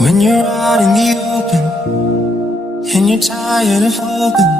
When you're out in the open and you're tired of hoping,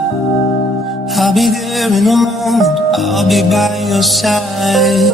I'll be there in a moment, I'll be by your side.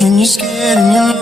When you're scared and you're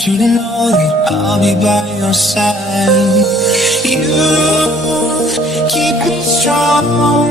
want you to know that I'll be by your side. You keep me strong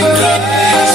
my saving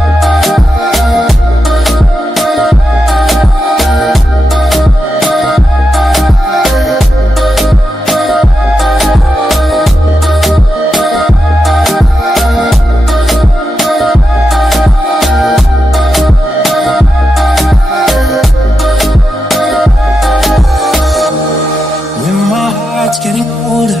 heart's getting older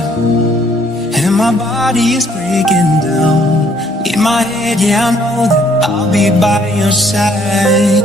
and my body is breaking down, in my head, yeah, I know that I'll be by your side.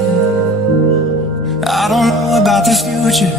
I don't know about the future,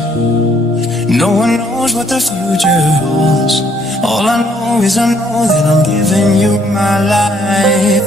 no one knows what the future holds. All I know is I know that I'm giving you my life.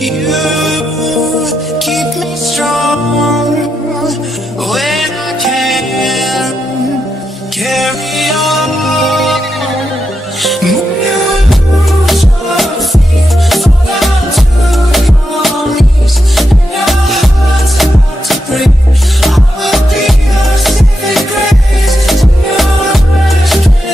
You